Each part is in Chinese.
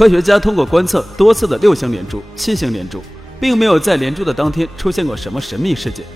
科学家通过观测多次的六星连珠、七星连珠，并没有在连珠的当天出现过什么神秘事件，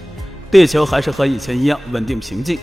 地球还是和以前一样稳定平静。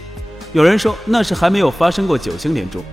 有人说那是还没有发生过九星连珠，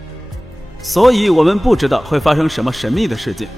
所以我们不知道会发生什么神秘的事件。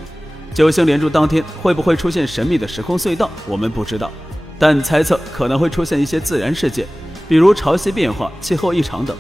九星连珠当天会不会出现神秘的时空隧道，我们不知道，但猜测可能会出现一些自然事件，比如潮汐变化、气候异常等。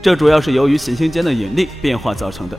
这主要是由于行星间的引力变化造成的。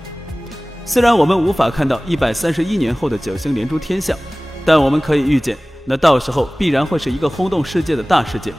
虽然我们无法看到一百三十一年后的九星连珠天象，但我们可以预见，那到时候必然会是一个轰动世界的大事件。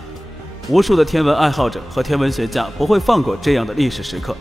无数的天文爱好者和天文学家不会放过这样的历史时刻，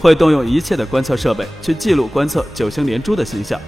会动用一切的观测设备去记录观测九星连珠的星象。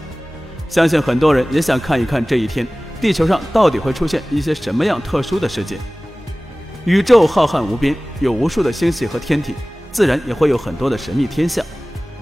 相信很多人也想看一看这一天，地球上到底会出现一些什么样特殊的事件。宇宙浩瀚无边，有无数的星系和天体，自然也会有很多的神秘天象。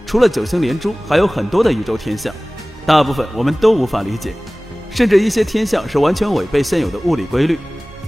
除了九星连珠，还有很多的宇宙天象，大部分我们都无法理解，甚至一些天象是完全违背现有的物理规律。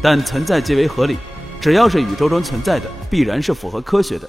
但存在即为合理，只要是宇宙中存在的，必然是符合科学的。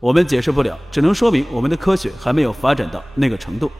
我们解释不了，只能说明我们的科学还没有发展到那个程度。